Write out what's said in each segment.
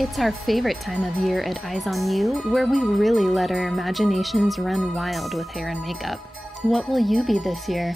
It's our favorite time of year at Eyes on You, where we really let our imaginations run wild with hair and makeup. What will you be this year?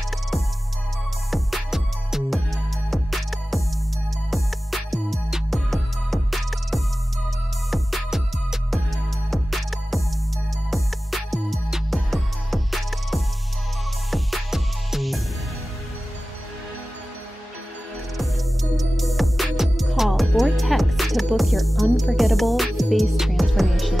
or text to book your unforgettable face transformation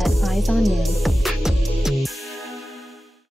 at Eyes On You.